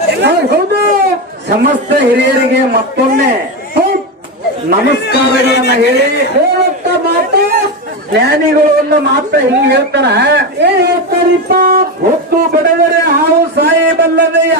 ಹೌದು. ಸಮಸ್ತ ಹಿರಿಯರಿಗೆ ಮತ್ತೊಮ್ಮೆ ನಮಸ್ಕಾರಗಳನ್ನ ಹೇಳಿ ಹೇಳುತ್ತ ಮಾತು ಜ್ಞಾನಿಗಳು ಒಂದು ಮಾತ್ರ ಹಿಂಗ್ ಹೇಳ್ತಾರ? ಹೇಳ್ತಾರಿಪ್ಪ ಹೊತ್ತು ಬಡದರೆ ಹಾವು ಸಾಯಿ ಬಲ್ಲದಯ್ಯ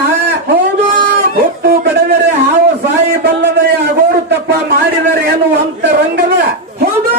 ಹೌದು. ಹೊತ್ತು ಬಡವರೆ ಹಾವು ಸಾಯಿ ಬಲ್ಲದಯ್ಯ ಅಗೋರು ತಪ್ಪ ಮಾಡಿದರೆ ಎನ್ನುವಂತ ರಂಗದ ಹೌದು.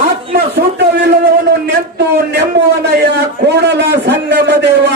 ಆತ್ಮ ಸೂಕ್ತವಿಲ್ಲದವನು ನೆತ್ತು ನೆಂಬುವನಯ್ಯ ಕೂಡಲ ಸಂಗಮ ದೇವ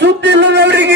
ಸುದ್ದಿ ಇಲ್ಲದವರಿಗೆ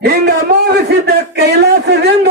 ಹಿಂಗ ಅಮೋಘಿಸಿದ್ದ ಕೈಲಾಸದಿಂದ ಕೈಲಾಸದಿಂದ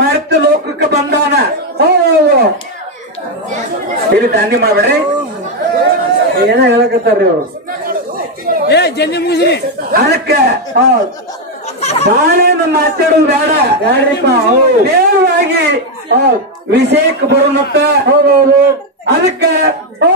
ಮರ್ತ ಲೋಕಕ್ಕೆ ಬಂದಾನ. ಓ ಇಲ್ಲಿ ದಾಂಡಿ ಮಾಡಬೇಡಿ ಏನ ಹೇಳಕತ್ತಾರ್ರಿ ಅವರು? ಅದಕ್ಕ ಬಾಳೆಯನ್ನು ಮಾತಾಡೋದು ಬೇಡ. ಬೇಡ್ರಿಪ್ಪ ನೇರವಾಗಿ ವಿಷಯಕ್ಕೆ ಬರೋಣತ್ತ ಹೌದೌದು ಅದಕ್ಕ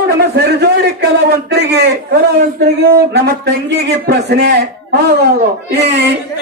ನಮ್ಮ ಸರಿಜೋಡಿ ಕಲಾವಂತರಿಗೆ ಕಲಾವಂತರಿಗೆ ನಮ್ಮ ತಂಗಿಗೆ ಪ್ರಶ್ನೆ. ಹೌದೌದು ಈ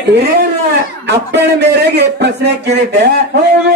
ಹಿರಿಯರ ಅಪ್ಪನ ಮೇರೆಗೆ ಪ್ರಶ್ನೆ ಕೇಳಿದ್ದೆ. ಹೌದು.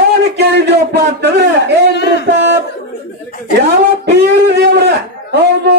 ಏನು ಕೇಳಿದ್ರಪ್ಪ ಅಂತಂದ್ರೆ ಏನ್ರಿ ಸರ್? ಯಾವ ಪೀರು ದೇವ್ರ? ಹೌದು.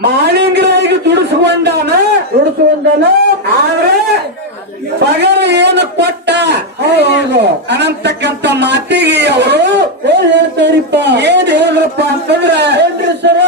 ಮಾಳಿಂಗರಾಗಿ ದುಡಿಸ್ಕೊಂಡಾನ? ದುಡಿಸ್ಕೊಂಡಾನ? ಆದ್ರೆ ಪಗರ ಏನು ಕೊಟ್ಟ? ಅನಂತಕ್ಕಂತ ಮಾತಿಗೆ ಅವರು ಏನ್ ಹೇಳ್ತಾರಿಪ್ಪ? ಏನ್ ಅಂತಂದ್ರೆ ಅಂತಂದ್ರ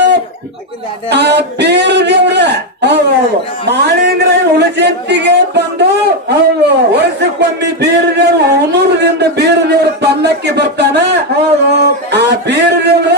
ಬೀರು ದೇವ್ರ ಹೌದು. ಮಾಳಿಂಗ್ರ ಉಳಜಂತಿಗೆ ಬಂದು ಹೌದು. ವರ್ಷಕ್ಕೊಮ್ಮೆ ಬೀರು ದೇವ್ರು ಹುನೂರದಿಂದ ಬೀರು ದೇವ್ರ ಪಲ್ಲಕ್ಕೆ ಬರ್ತಾನ. ಹೌದು. ಆ ಬೀರು ದೇವ್ರ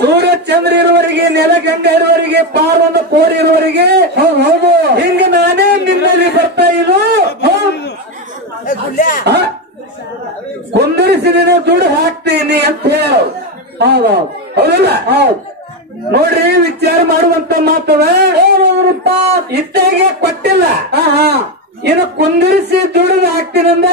ಸೂರ್ಯ ಚಂದ್ರ ಇರುವವರಿಗೆ ನೆಲಗಂಗ ಇರುವವರಿಗೆ ಪಾರ್ವನ ಕೋರಿ ಇರುವವರಿಗೆ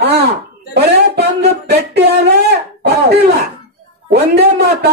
ಹಾ ಬರೇ ಬಂದು ಭೇಟಿಯಾದ ಕೊಟ್ಟಿಲ್ಲ ಒಂದೇ ಮಾತ.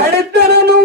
ಕಡಿತನನು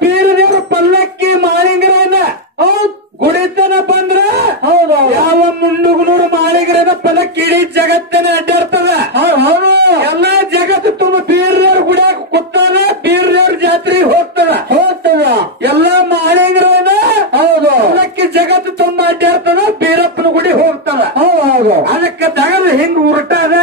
ಬೀರದೇವ್ರ ಪಲ್ಲಕ್ಕಿ ಮಾಳಿಂಗ್ರನ. ಹೌದ್. ಗುಡಿತನ ಬಂದ್ರ ಹೌದು ಯಾವ ಮುಂಡುಗುನೂರು ಮಾಳಿಗ್ರನ ಪಲ್ಲಕ್ಕಿ ಇಡೀ ಜಗತ್ತಿನ ಅಡ್ಡಾಡ್ತದ ಹೌದು ಹೌದು ಎಲ್ಲಾ ಜಗತ್ತು ತುಂಬ ಬೀರದೇವ್ರ ಗುಡಿಯಾಗ ಕೂತಾರ ಬೀರದೇವ್ರ ಜಾತ್ರೆಗೆ ಹೋಗ್ತದ ಹೋಗ್ತದ ಎಲ್ಲಾ ಮಾಳಿಂಗ್ರನ ಹೌದು ಪಲ್ಲಕ್ಕಿ ಜಗತ್ತು ತುಂಬ ಅಡ್ಡಾಡ್ತದ ಬೀರಪ್ಪನ ಗುಡಿ ಹೋಗ್ತದ ಹೌದು ಹೌದು ಅದಕ್ಕೆ ತಗದು ಹಿಂಗ್ ಉರುಟಾದ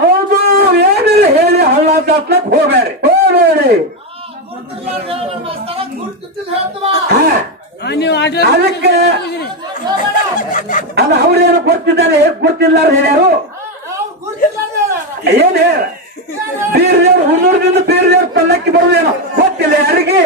ಹೌದು ಏನಿಲ್ಲ ಹೇಳಿ ಹಳ್ಳ ದಾಟ್ಲಕ್ ಹೋಗ್ಯಾರಿ ಹೋಗ್ಬೇಡಿ ಹಾ. ಆ, ನೀವು ಆಟ ಅದಕ್ಕೆ ಅಲ್ಲ ಅವ್ರೇನು ಕೊಡ್ತಿಲ್ಲ ಹೇಳ್ಯಾರು? ಏನ್ ಹೇಳ? ಬೀರ್ದೇವ್ರು ಹುನ್ನೂರದಿಂದ ಬೀರ್ದೇವ್ರ ಪಲ್ಲಕ್ಕಿ ಬರುದೇನೋ ಗೊತ್ತಿಲ್ಲ ಯಾರಿಗೆ?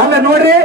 ಅಲ್ಲ ನೋಡ್ರಿ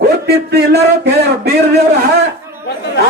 ಗೊತ್ತಿತ್ತು ಇಲ್ಲಾರ ಅಂತ ಹೇಳ್ಯಾರ. ಬೀರ್ದೇವ್ರ ಆ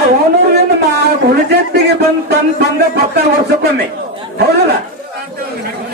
ಹುಲಿಜತ್ತಿಗೆ ಬಂದ್ ತಂದ್ ಬಂದ ಪಕ್ಕ ವರ್ಷಕ್ಕೊಮ್ಮೆ ಹೌದಲ್ಲ?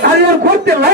ಅದೇನು ಗೊತ್ತಿಲ್ಲ?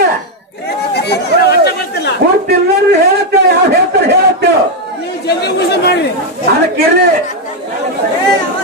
ಗೊತ್ತಿಲ್ಲ ಹೇಳತ್ತೇವೆ ಯಾವ ಹೇಳ್ತಾರೆ ಅದಕ್ಕೆ ನೀವು ಜಲ್ದಿ ಮುಗಿಸಿ ಮಾಡ್ರಿ ಅದಕ್ಕಿರ್ಲಿ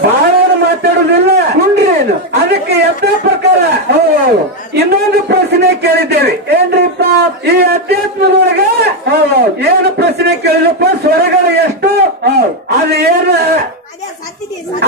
ಬಹಳ ಮಾತಾಡುದಿಲ್ಲ ಉಂಡ್ರಿ ಏನು ಅದಕ್ಕೆ ಯಥಾ ಪ್ರಕಾರ ಹೌದು ಇನ್ನೊಂದು ಪ್ರಶ್ನೆ ಕೇಳಿದ್ದೇವೆ ಏನ್ರಿಪ್ಪ ಈ ಅಧ್ಯಾತ್ಮದೊಳಗ ಹೌದು ಏನು ಪ್ರಶ್ನೆ ಕೇಳಿದಪ್ಪ ಸ್ವರಗಳು ಎಷ್ಟು ಹೌದು ಅದು ಏನು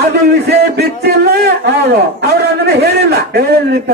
ಅದು ವಿಷಯ ಬಿಚ್ಚಿಲ್ಲ ಹೌದು ಅವ್ರು ಅದನ್ನ ಹೇಳಿಲ್ಲ ಹೇಳಿದ್ರಿಪ್ಪ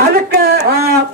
ಅದಕ್ಕ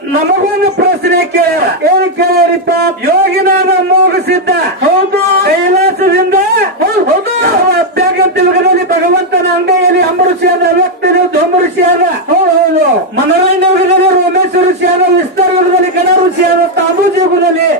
ನಮಗೊಂದು ಪ್ರಶ್ನೆ ಕೇಳ. ಏನು ಕೇಳಿರಿಪ್ಪ? ಯೋಗಿನಾದ ಮೂಗಿಸಿದ್ದ. ಹೌದು. ಕೈಲಾಸದಿಂದ ಹೌದು ಅಭ್ಯಾಗ ತಿರುಗದಲ್ಲಿ ಭಗವಂತನ ಅಂಗೈಯಲ್ಲಿ ಅಮೃಷಿಯಾದ ವ್ಯಕ್ತಿ ಧೂಮಋಷಿಯಾದ ಆದ ಹೌದು ಮನೋರಂಜ ಯುಗದಲ್ಲಿ ರೋಮೇಶ ಋಷಿಯಾದ ವಿಸ್ತಾರ ಯುಗದಲ್ಲಿ ಗಣ ಋಷಿಯಾದ ತಾಮೂಜ ಯುಗದಲ್ಲಿ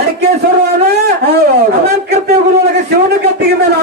ಅಡಿಕೇಶ್ವರವಾದ ಹೌದು ಹೌದು. ಅಲಂಕೃತ ಯುಗದೊಳಗೆ ಶಿವನ ಕತ್ತಿಗೆ ಮೇಲೆ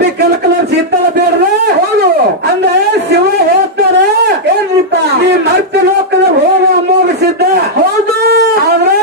ಕಪ್ಪಿ ಕಲಕಲರ್ ಸಿಗ್ತಾರ ಬೇಡದ ಹೌದು. ಅಂದ್ರೆ ಶಿವ ಹೇಳ್ತಾರೆ ಏನ್ರಿಪ್ಪ? ನೀ ಮರ್ತ್ಯ ಲೋಕದ ಹೋಮ ಅಮೋಘಿಸಿದ್ದ ಹೌದು ಆದ್ರೆ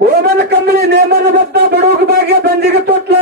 ಹೋಮನ ಕಂಬಳಿ ನೇಮನ ಬತ್ತ ಬಡವಗ ಭಾಗ್ಯ ಬಂದಿಗೆ ತೊಟ್ಲ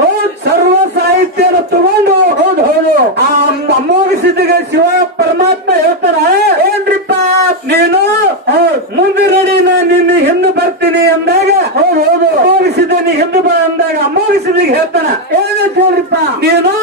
ಹೌದ್ ಸರ್ವ ಸಾಹಿತ್ಯನ ತಗೊಂಡು ಹೌದು ಹೌದು ಆ ಅಮೋಘಿಸಿದ ಶಿವ ಪರಮಾತ್ಮ ಹೇಳ್ತಾರ ಏನ್ರಿಪ್ಪ ನೀನು ಮುಂದೆ ನಡಿ ನಾ ನಿನ್ನ ಹಿಂದೆ ಬರ್ತೀನಿ ಅಂದಾಗ ಹೌದು ಹೌದು ಅಮೋಘಿಸಿದ ನೀ ಹಿಂದೆ ಬಾ ಅಂದಾಗ ಅಮೋಘಿಸಿದ ಹೇಳ್ತಾನ ಏನಂತ ಹೇಳ್ರಿಪ್ಪ ನೀನು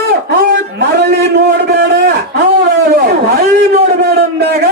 ಮರಳಿ ನೋಡ್ಬೇಡ ಹೌದು ಹೊಳ್ಳಿ ನೋಡ್ಬೇಡ ಅಂದಾಗ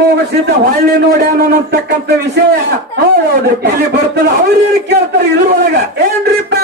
ಅಮೋಘಿಸಿದ್ದ ಹೊಳ್ಳಿ ನೋಡಿ ಅನ್ನತಕ್ಕಂಥ ವಿಷಯ ಹೌದು ಇಲ್ಲಿ ಬರ್ತದ. ಅವ್ರೇನು ಕೇಳ್ತಾರೆ ಇದ್ರೊಳಗ? ಏನ್ರಿಪ್ಪ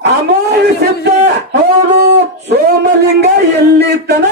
ಅಮೋಘಿಸಿದ್ದ ಹೌದು. ಸೋಮಲಿಂಗ ಎಲ್ಲಿ ತನ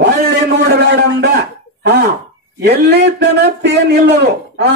ಹೊಳ್ಳಿ ನೋಡಬೇಡ ಅಂದ ಹಾ. ಎಲ್ಲಿ ತನ ಏನಿಲ್ಲದು. ಹಾ.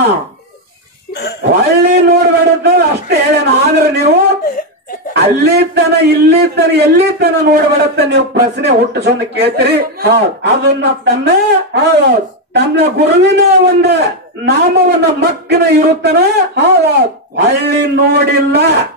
ಹೊಳ್ಳಿ ನೋಡಬೇಡ ಅಂತ ಅಷ್ಟೇ ಹೇಳೇನ. ಆದ್ರೆ ನೀವು ಅಲ್ಲಿ ತನ ಇಲ್ಲಿ ತನ ಎಲ್ಲಿ ತನ ನೋಡಬೇಡತ್ತ ನೀವು ಪ್ರಶ್ನೆ ಹುಟ್ಟಿಸೊಂದು ಕೇಳ್ತೀರಿ. ಅದನ್ನ ತನ್ನ ಹೌದು ತನ್ನ ಗುರುವಿನ ಒಂದು ನಾಮವನ್ನ ಮಕ್ಕನ ಇರುತ್ತನ? ಹಳ್ಳಿ ನೋಡಿಲ್ಲ.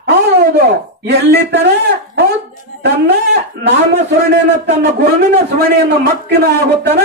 ಹೌದು. ಎಲ್ಲಿ ತನ ತನ್ನ ನಾಮ ಸ್ಮರಣೆಯನ್ನ ತನ್ನ ಗುರುವಿನ ಸ್ಮರಣೆಯನ್ನ ಮಕ್ಕಿನ ಆಗುತ್ತಾನ?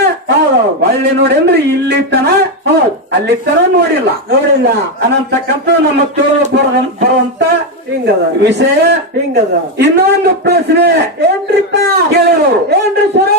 ಒಳ್ಳೆ ನೋಡಿ ಅಂದ್ರೆ ಇಲ್ಲಿತನ ಹೌದು. ಅಲ್ಲಿ ತರ ನೋಡಿಲ್ಲ. ನೋಡಿಲ್ಲ. ಅನಂತಕ್ಕಂಥ ನಮ್ಮ ತಿಳಿದು ಬರುವಂತ ಹಿಂಗದ? ವಿಷಯ. ಹಿಂಗದ? ಇನ್ನೊಂದು ಪ್ರಶ್ನೆ. ಏನ್ರಿಪ್ಪ? ಕೇಳೋ ಏನ್ರಿ ಸರ?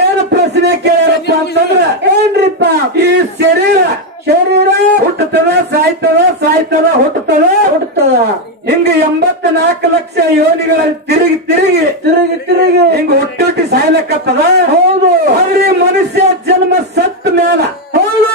ಏನು ಪ್ರಶ್ನೆ ಕೇಳಿರಪ್ಪ ಅಂತಂದ್ರ ಏನ್ರಿಪ್ಪ? ಈ ಶರೀರ. ಶರೀರ. ಹುಟ್ಟುತ್ತದ ಸಾಯ್ತದ ಸಾಯ್ತದ ಹುಟ್ಟುತ್ತದ. ಹುಟ್ಟುತ್ತದ. ಹಿಂಗ ಎಂಬತ್ ನಾಲ್ಕು ಲಕ್ಷ ಯೋನಿಗಳ ತಿರುಗಿ ತಿರುಗಿ. ತಿರುಗಿ ತಿರುಗಿ. ಹಿಂಗ ಹುಟ್ಟಿ ಹುಟ್ಟಿ ಸಾಯ್ಲಕ್ಕತ್ತದ? ಹೌದು. ಅಲ್ಲಿ ಮನುಷ್ಯ ಜನ್ಮ ಸತ್ತ ಮೇಲ. ಹೌದು.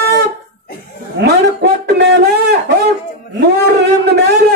ಮಣ್ಣು ಕೊಟ್ಟ ಮೇಲೆ. ಮೂರರಿಂದ ಮೇಲೆ.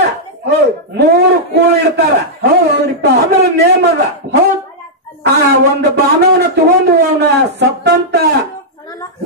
ಮೂರು ಕೂಳು ಇಡ್ತಾರ. ಹೌದ್ರಿಪ್ಪ ಅದರ ನೇಮ ಅದ. ಹೌದ್. ಆ ಒಂದು ಬಾಣವನ್ನ ತಗೊಂಡು ಅವನ ಸತ್ತಂತ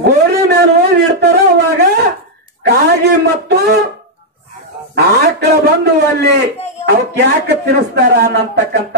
ಗೋರಿ ಮೇಲೆ ಹೋಗಿ ಇಡ್ತಾರ. ಅವಾಗ ಕಾಗಿ ಮತ್ತು ಆಕಳ ಬಂದು ಅಲ್ಲಿ ಅವಕ್ ಯಾಕೆ ತಿನ್ನಿಸ್ತಾರ ಅನ್ನತಕ್ಕಂತ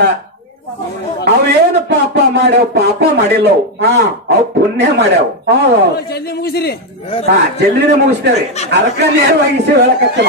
ಅವೇನು ಪಾಪ ಮಾಡ್ಯಾವ ಪಾಪ ಮಾಡಿಲ್ಲವು. ಹಾ. ಅವು ಪುಣ್ಯ ಮಾಡ್ಯಾವ. ಹೌದು. ಜಲ್ದಿ ಮುಗಿಸಿರಿ. ಹಾ ಜಲ್ಲಿನ ಮುಗಿಸ್ತೇವೆ. ಅದಕ್ಕ ನೇರವಾಗಿ ಹೇಳಕತ್ತ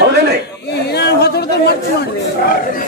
ಹೌದಿಲ್ರಿ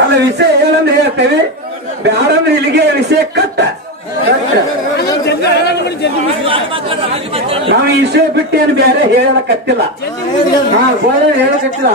ಅಲ್ಲ ವಿಷಯ ಏನಂದ್ರೆ ಹೇಳ್ತೇವೆ ಬ್ಯಾಡಂದ್ರೆ ಇಲ್ಲಿಗೆ ವಿಷಯ ಕಟ್ಟ. ಜಲ್ದಿ ಇಷ್ಟೇ ಏನು ಬೇರೆ ಹೇಳಕತ್ತಿಲ್ಲ. ನಾ ಬೇರೆ ಹೇಳಕತ್ತಿಲ್ಲ.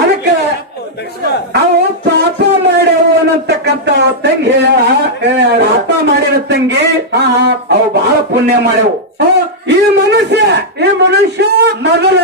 ಅದಕ್ಕೆ ಅವು ಪಾಪ ಮಾಡ್ಯವು ಅನ್ನತಕ್ಕಂತ ತಂಗಿ ಪಾಪ ಮಾಡಿದ ತಂಗಿ, ಹಾ ಹಾ, ಅವು ಬಹಳ ಪುಣ್ಯ ಮಾಡ್ಯವು. ಈ ಮನುಷ್ಯ ಈ ಮನುಷ್ಯ ಮೊದಲ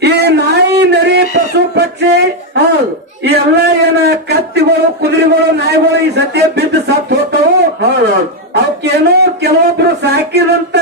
ಈ ನಾಯಿ, ನರಿ, ಪಶು, ಪಕ್ಷಿ, ಹೌದು. ಈ ಎಲ್ಲ ಏನ ಕತ್ತಿಗಳು, ಕುದುರೆಗಳು, ನಾಯಿಗಳು ಈ ಸತ್ಯ ಬಿದ್ದು ಸತ್ತು ಹೋಗ್ತಾವು? ಹೌದೌದು ಅವಕ್ಕೇನೋ ಕೆಲವೊಬ್ರು ಸಾಕಿದಂತ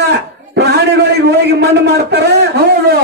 ಪ್ರಾಣಿಗಳಿಗೆ ಹೋಗಿ ಮಣ್ಣು ಮಾಡ್ತಾರ ಹೌದು.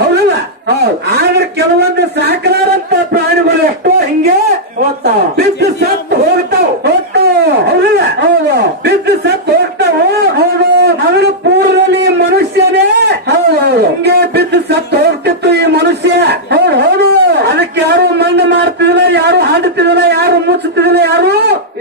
ಹೌದಲ್ಲ? ಹೌದು. ಆದ್ರೆ ಕೆಲವೊಂದು ಸಾಕಲಾರಂತ ಪ್ರಾಣಿಗಳು ಎಷ್ಟೋ ಹಿಂಗೆ ಹೋಗ್ತಾವ. ಬಿದ್ದು ಸತ್ತು ಹೋಗ್ತಾವ ಹೋಗ್ತಾವ ಹೌದಲ್ಲ ಹೌದು ಬಿದ್ದು ಸತ್ತು ಹೋಗ್ತಾವ ಹೌದು ಅದರ ಪೂರ್ವದಲ್ಲಿ ಮನುಷ್ಯನೇ ಹೌದು ಹಿಂಗೆ ಬಿದ್ದು ಸತ್ತು ಹೋಗ್ತಿತ್ತು ಈ ಮನುಷ್ಯ ಹೌದು ಹೌದು ಅದಕ್ಕೆ ಯಾರು ಮಣ್ಣು ಮಾಡ್ತಿದಿಲ್ಲ ಯಾರು ಹಾಡುತ್ತಿದಿಲ್ಲ ಯಾರು ಮುಚ್ಚುತ್ತಿದಿಲ್ಲ ಯಾರು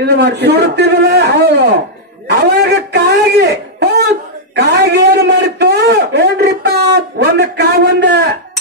ಇದು ಸುಡುತ್ತಿದಿಲ್ಲ ಹೌದು ಅವಾಗ ಕಾಗಿ ಹೌದ್, ಕಾಗಿ ಏನು ಮಾಡಿತ್ತು ಏನ್ರಿಪ್ಪ ಒಂದು ಕಾ ಒಂದ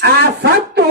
ಆ ಸತ್ತು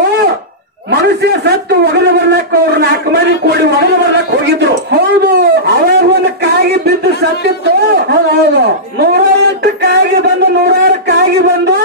ಮನುಷ್ಯ ಸತ್ತು ಒಗದು ಬರ್ಲಕ್ಕ ಅವ್ರು ನಾಲ್ಕು ಮಂದಿ ಕೂಡಿ ಒಗದು ಬರ್ಲಕ್ ಹೋಗಿದ್ರು ಹೌದು ಅವಾಗ ಒಂದು ಕಾಗಿ ಬಿದ್ದು ಸತ್ತಿತ್ತು ಹೌದು ಹೌದು ನೂರ ಎಂಟು ಕಾಗಿ ಬಂದು ನೂರಾರು ಕಾಗಿ ಬಂದು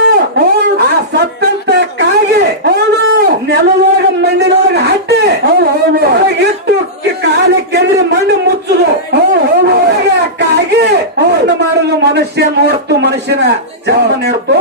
ಆ ಸತ್ತಂತ ಕಾಗಿ ಹೌದು ನೆಲದೊಳಗ ಮಣ್ಣಿನೊಳಗ ಹಟ್ಟಿ ಹೌದು ಹೌದು ಇಟ್ಟು ಕಾಲಿ ಕೆದ್ರಿ ಮಣ್ಣು ಮುಚ್ಚುದು ಹೌದು ಹೌದು ಅವಾಗ ಆ ಕಾಗಿ ಮಣ್ಣು ಮಾಡುದು ಮನುಷ್ಯ ನೋಡ್ತು ಮನುಷ್ಯನ ಜನ್ಮ ನೀಡ್ತು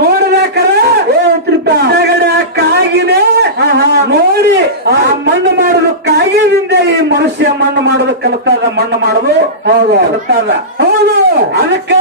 ನೋಡ್ಬೇಕಾರ ಕೆಳಗಡೆ ಆ ಕಾಗಿನೇ ನೋಡಿ ಆ ಮಣ್ಣು ಮಾಡುದು ಕಾಗಿನಿಂದ ಈ ಮನುಷ್ಯ ಮಣ್ಣು ಮಾಡುದು ಕಲಿತದ ಮಣ್ಣು ಮಾಡುದು. ಹೌದು. ಕಲಿತದ ಹೌದು. ಅದಕ್ಕೆ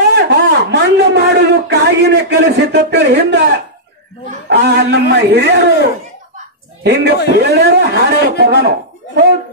ಮಣ್ಣು ಮಾಡುದು ಕಾಗಿನೇ ಕಲಿಸಿತ್ತಂತೇಳಿ ಹಿಂದ ಆ ನಮ್ಮ ಹಿರಿಯರು ಹಿಂಗ ಹೇಳ್ಯಾರ ಹಾಡ್ಯಾರ ಪದನು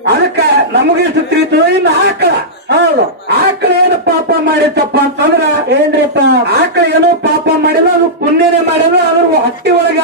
ಅದಕ್ಕ ನಮಗೆ ಸುತ್ತಿತ್ತು ಇನ್ನು ಆಕಳ. ಹೌದು. ಆಕಳ ಏನು ಪಾಪ ಮಾಡಿತ್ತಪ್ಪ ಅಂತಂದ್ರ ಏನ್ರಿಪ್ಪ? ಆಕಳ ಏನೋ ಪಾಪ ಮಾಡಿಲ್ಲ ಅದು ಪುಣ್ಯನೇ ಮಾಡಿಲ್ಲ ಅದ್ರ ಹಟ್ಟಿ ಒಳಗ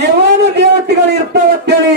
ದೇವಾನು ದೇವತೆಗಳು ಇರ್ತಾವ ಅಂತೇಳಿ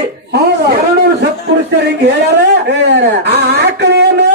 ಎರಡು ಸತ್ಪುರುಷರು ಹಿಂಗ ಹೇಳ್ಯಾರ. ಹೇಳ್ಯಾರ. ಆ ಆಕಳ ಏನು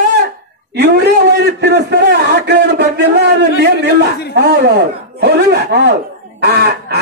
ಇವರೇ ಒಯ್ದು ತಿನ್ನಿಸ್ತಾರೆ ಆಕಳ ಏನು ಬಂದಿಲ್ಲ ಅದು ಏನಿಲ್ಲ ಇಲ್ಲ. ಹೌದು ಹೌದಿಲ್ಲ? ಹೌದು. ಆ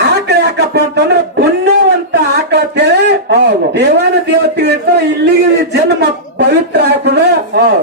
ಆಕಳ ಯಾಕಪ್ಪ ಅಂತಂದ್ರೆ ಪುಣ್ಯವಂತ ಆಕಳ ಅಂತೇಳಿ ದೇವಾನು ದೇವತೆಗಳು ಇರ್ತಾರೆ ಇಲ್ಲಿಗೆ ಜನ್ಮ ಪವಿತ್ರ ಆಗ್ತದ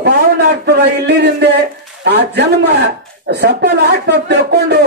ಪಾವನ ಇಲ್ಲಿಂದ ಆ ಜನ್ಮ ಸಫಲ ಆಗ್ತದ ತಿಳ್ಕೊಂಡು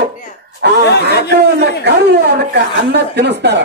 ಆ ಆಕಳವನ್ನ ಕರು ಅದಕ್ಕ ಅನ್ನ ತಿನ್ನಿಸ್ತಾರ.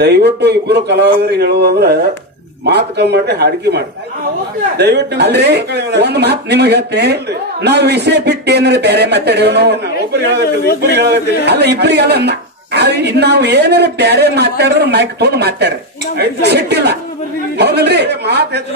ದಯವಿಟ್ಟು ಇಬ್ಬರು ಕಲಾವಿದರಿಗೆ ಹೇಳೋದಂದ್ರ ಮಾತು ಕಮ್ಮಿ ಮಾಡ್ರಿ ಹಾಡಿಕೆ ಮಾಡ್ರಿ. ದಯವಿಟ್ಟು ಅಲ್ರಿ ಒಂದ್ ಮಾತು ನಿಮಗೆ ಹೇಳ್ತೀನಿ. ನಾವು ವಿಷಯ ಬಿಟ್ಟು ಏನಾರ ಬೇರೆ ಮಾತಾಡೇವನು ಅಲ್ಲ ಇಬ್ಬರಿಗಲ್ಲ ನಾವು ಏನಾರ ಬೇರೆ ಮಾತಾಡಿದ್ರೆ ಮೈಕ್ ತೊಗೊಂಡು ಮಾತಾಡ್ರಿ. ಸಿಟ್ಟಿಲ್ಲ. ಹೌದಲ್ರಿ? ಮಾತು ಹೆಚ್ಚು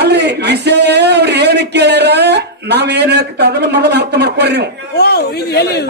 ಅಲ್ರಿ ವಿಷಯ ಅವ್ರು ಏನ್ ಕೇಳ್ಯಾರ ನಾವ್ ಏನ್ ಹೇಳ್ತೀವಿ ಅದನ್ನ ಮೊದಲು ಅರ್ಥ ಮಾಡ್ಕೊಳ್ರಿ ನೀವು.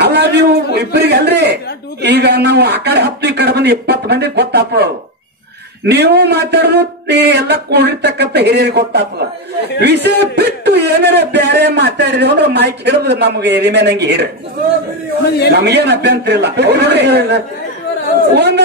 ಅಲ್ಲ ನೀವು ಇಬ್ಬರಿಗೆ ಅಲ್ರಿ ಈಗ ನಾವು ಆ ಕಡೆ ಹತ್ತು ಈ ಕಡೆ ಬಂದು ಇಪ್ಪತ್ತು ಮಂದಿ ಗೊತ್ತಾಗ್ತದ. ನೀವು ಮಾತಾಡೋದು ನೀ ಎಲ್ಲ ಕೂಡಿರ್ತಕ್ಕಂಥ ಹಿರಿಯರಿಗೆ ಗೊತ್ತಾಗ್ತದ. ವಿಷಯ ಬಿಟ್ಟು ಏನಾರ ಬೇರೆ ಮಾತಾಡಿದ್ರು ಅಂದ್ರೆ ಮೈಕ್ ಹಿಡಿದ್ರೆ ನಮ್ಗೆ ಎದಿಮೆ ನಂಗೆ ಹಿರಿ. ನಮ್ಗೇನು ಅಭ್ಯಂತರ ಇಲ್ಲ. ಒಂದ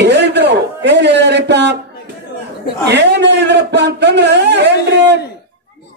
ಹೇಳಿದ್ರು. ಏನ್ ಹೇಳಿದ್ರಪ್ಪ? ಏನ್ ಹೇಳಿದ್ರಪ್ಪ ಅಂತಂದ್ರೆ ಹೇಳ್ರಿ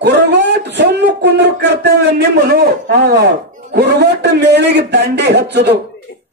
ಕುರುಗೋಟ್ ಸೊಮ್ಮು ಕುಂದ್ರು ಕರ್ತವ್ಯ ನಿಮ್ಮನು ಕುರುಗೋಟ್ ಮೇಲಿಗೆ ದಂಡಿ ಹಚ್ಚುದು.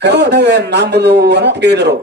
ಕರ್ತವ್ಯ ನಮ್ದು ಅಂತ ಹೇಳಿದ್ರು.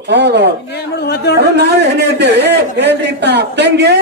ನಾವು ಏನ್ ಹೇಳ್ತೇವೆ. ಹೇಳ್ರಿ ತಂಗಿ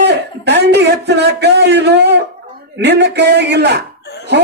ದಂಡಿ ಹೆಚ್ಚಲಾಕ ಇದು ನಿನ್ನ ಕೈಯಾಗಿಲ್ಲ. ಹೋ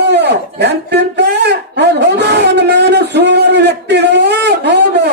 ಎಂತ ಹೌದು. ಹೌದು ಅನುಮಾನ ಸುಳ್ಳು ವ್ಯಕ್ತಿಗಳು ಹೌದು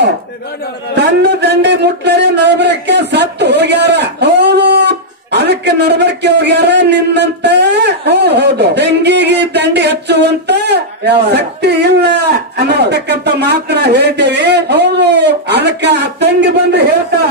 ತನ್ನ ದಂಡಿ ಮುಟ್ಲರೆ ನಡಬರಕ್ಕೆ ಸತ್ತು ಹೋಗ್ಯಾರ ಹೌದು ಅದಕ್ಕೆ ನಡಬರಕ್ಕೆ ಹೋಗ್ಯಾರ ನಿನ್ನಂತ ಹೌದು ತಂಗಿಗೆ ದಂಡಿ ಹಚ್ಚುವಂತ ಶಕ್ತಿ ಇಲ್ಲ ಅನ್ನತಕ್ಕಂತ ಮಾತ್ರ ಹೇಳ್ತೇವೆ ಹೌದು ಅದಕ್ಕ ಆ ತಂಗಿ ಬಂದು ಹೇಳ್ತಾ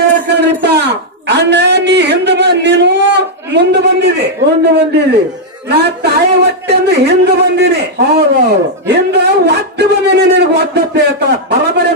ಹೇಳ್ತಾರಿಪ್ಪ ಅಣ್ಣ ನೀ ಹಿಂದೆ ಬಂದ್ ನೀನು ಮುಂದೆ ಬಂದಿದೆ ಮುಂದೆ ಬಂದಿದೆ ನಾ ತಾಯಿ ಹೊಟ್ಟೆಂದು ಹಿಂದೆ ಬಂದಿನಿ ಹೌದು ಹಿಂದ ಒಟ್ಟು ಬಂದಿನಿ ನಿನಗೆ ಒತ್ತಪ್ಪ ಹೇಳ್ತಾರ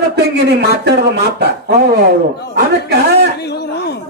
ತಂಗಿ ನೀ ಮಾತಾಡದ ಮಾತ. ಹೌದು ಅದಕ್ಕ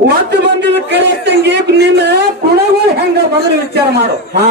ಒತ್ತು ಬಂದಿದ ಕಡೆ ತಂಗಿ ನಿನ್ನ ಗುಣಗಳು ಹೆಂಗ ಬಂದ್ರೆ ವಿಚಾರ ಮಾಡು. ಹಾ.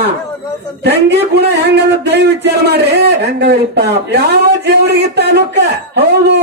ತಂಗಿ ಗುಣ ಹೆಂಗದ ದಯ ವಿಚಾರ ಮಾಡಿ ಹೆಂಗಪ್ಪ ಯಾವ ಜೀವರಿಗೆ ತಾಲೂಕ? ಹೌದು.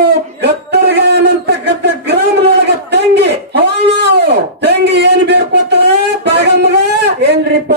ಗತ್ತರ್ಗ ಅನ್ನತಕ್ಕಂಥ ಗ್ರಾಮದೊಳಗ ತಂಗಿ. ಹೌದು. ತಂಗಿ ಏನ್ ಬೇಡ್ಕೋತಾರ ಬಾಗಮ್ಮಗ ಏನ್ರಿಪ್ಪ?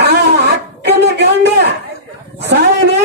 ಆ ಅಕ್ಕನ ಗಂಡ. ಸಾಯನೆ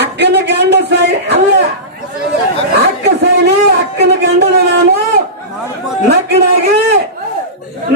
ಅಕ್ಕನ ಗಂಡ ಸಾಯಿ ಅಲ್ಲ ಅಕ್ಕ ಸಾಯಲಿ ಅಕ್ಕನ ಗಂಡನ ನಾನು ನಗ್ನಾಗಿ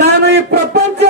ನಾನು ಈ ಪ್ರಪಂಚ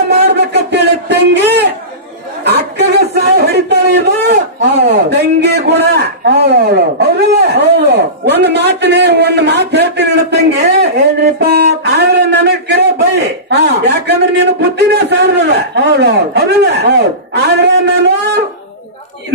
ಹೌದು ಹೌದಲ್ಲ ಹೌದು. ಆದ್ರೆ ನಾನು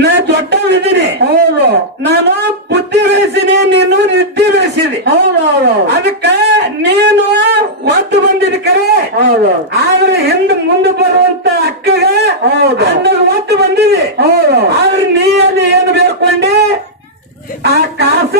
ನಾ ದೊಡ್ಡವಿದ್ದೀನಿ ಹೌದು ನಾನು ಬುದ್ಧಿ ಬೆಳೆಸಿನಿ ನೀನು ನಿದ್ದೆ ಬೆಳೆಸಿದಿ ಹೌದು ಹೌದು ಅದಕ್ಕ ನೀನು ಒತ್ತು ಬಂದಿದ್ ಕರೆ. ಹೌದು. ಆದ್ರೆ ಹಿಂದ್ ಮುಂದೆ ಬರುವಂತ ಅಕ್ಕಗ ಹೌದು. ಒದ್ದು ಒತ್ತು ಬಂದಿದೆ ಆದ್ರೆ ನೀ ಅಲ್ಲಿ ಏನು ಬೇಡ್ಕೊಂಡೆ? ಆ ಕಾಸ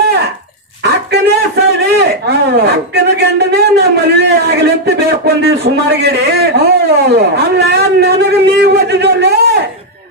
ಅಕ್ಕನೇ ಸರಿ. ಅಕ್ಕನ ಗಂಡನೇ ನಾ ಮದುವೆ ಆಗಲಿ ಅಂತ ಬೇಡ್ಕೊಂಡಿ ಸುಮಾರು ಗಿಡಿ ಅಲ್ಲ ನನಗ ನೀ ಓದಿದಲ್ಲಿ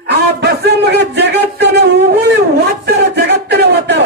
ಆ ಬಸಮ್ಮಗ ಜಗತ್ತನ ಉಗುಳಿ ಓದ್ತಾರ ಜಗತ್ತನ ಓದ್ತಾರ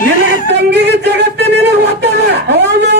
ನಿನಗೆ ತಂಗಿಗೆ ಜಗತ್ತ ನಿನಗೆ ಓದ್ತಾರ ಹೌದು.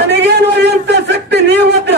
ನನಗೇನು ಅಂತ ಶಕ್ತಿ ನೀವು ಒತ್ತರ.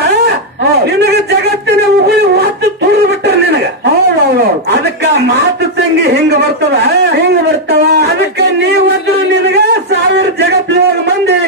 ನಿನಗೆ ಜಗತ್ತಿನ ಉಗುಳಿ ಓದ್ದು ತುಳಿದು ಬಿಟ್ಟಾರ ನಿನಗ ಹೌದು ಹೌದು ಅದಕ್ಕ ಮಾತು ತಂಗಿ ಹಿಂಗ ಬರ್ತದ ಹೆಂಗ್ ಬರ್ತಾವ ಅದಕ್ಕ ನೀ ಓದ್ರು ನಿನಗ ಸಾವಿರ ಜಗತ್ತಿನೊಳಗ ಮಂದಿ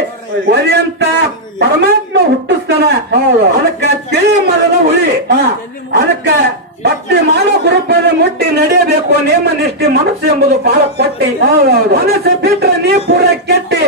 ಒಲಿಯಂತ ಪರಮಾತ್ಮ ಹುಟ್ಟಿಸ್ತಾನ ಹೌದು. ಅದಕ್ಕ ತಿಳಿ ಮರದ ಹುಳಿ ಹಾ. ಅದಕ್ಕ ಭಕ್ತಿ ಮಾಡೋ ಗುರುಪದ ಮುಟ್ಟಿ ನಡೆಯಬೇಕು ನೇಮ ನಿಷ್ಠೆ ಮನಸ್ಸು ಎಂಬುದು ಬಹಳ ಕೊಟ್ಟಿ ಹೌದು ಹೌದು ಮನಸ್ಸು ಬಿಟ್ರೆ ನೀ ಪೂರ ಕೆಟ್ಟಿ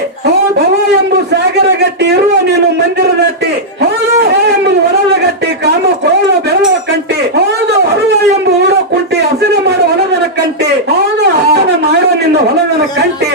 ಭವ ಎಂಬು ಸಾಗರ ಗಟ್ಟಿ ಇರುವ ನೀನು ಮಂದಿರ ಗಟ್ಟಿ ಹೌದು ಹೇ ಎಂಬುದು ವರದ ಗಟ್ಟಿ ಕಾಮ ಕ್ರೋಧ ಬೆರಳುವ ಕಂಟಿ ಹೌದು ಅರುವ ಎಂಬು ಊರ ಕುಂಟಿ ಹಸಿರು ಮಾಡುವ ಹೊಲದನ ಕಂಟಿ ಹೌದು ಹಸನ ಮಾಡುವ ನಿನ್ನ ಹೊಲದನ ಕಂಟಿ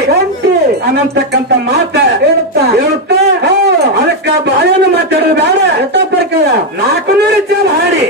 ಅನ್ನಂತಕ್ಕಂತ ಮಾತ ಹೇಳುತ್ತ? ಹೇಳುತ್ತಾ? ಹೌದು. ಅದಕ್ಕ ಬಾಳೆಯನ್ನು ಮಾತಾಡೋದು ಬೇಡ. ಪ್ರಕಾರ? ನಾಲ್ಕು ನೂರು ಚಾಲ ಹಾಡಿ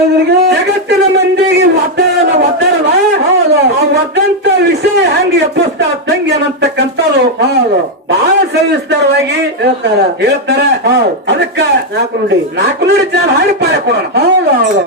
ಅವರಿಗೆ? ಜಗತ್ತಿನ ಮಂದಿಗೆ ಒದ್ದಾಡಲ್ಲ ಒದ್ದಾಡಲ್ಲ ಹೌದು. ಆ ಒದ್ದಂತ ವಿಷಯ ಹಂಗೆ ಎಬ್ಬಿಸ್ತಾ ತಂಗಿ ಅನ್ನತಕ್ಕಂಥದ್ದು. ಹೌದು. ಬಹಳ ಸವಿಸ್ತಾರವಾಗಿ ಹೇಳ್ತಾರ. ಹೇಳ್ತಾರ. ಹೌದು. ಅದಕ್ಕ ನಾಲ್ಕು ನುಡಿ ನಾಲ್ಕು ನೂರು ಚಾಲ ಹಾಡಿ ಹೌದು ಕೊಡೋಣ